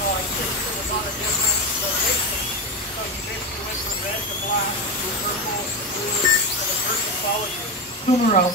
Oh, I think it was on a different location. So you basically went from red to black, to purple to blue, and the person followed you. Kumaro.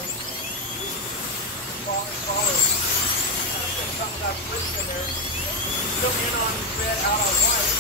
Follow, follow. Uh, and something got switched in there. You still in on red, out on white,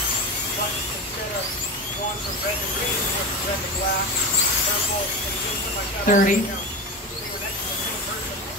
but instead of going from red to green, you went from red to black, purple, and you like that. 30. Yeah. They were next to the same person all the time.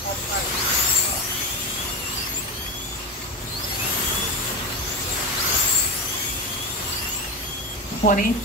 Twenty.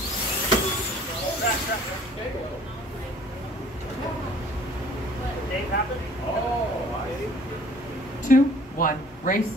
Two. One. Race.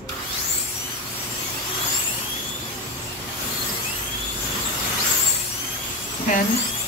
Ten.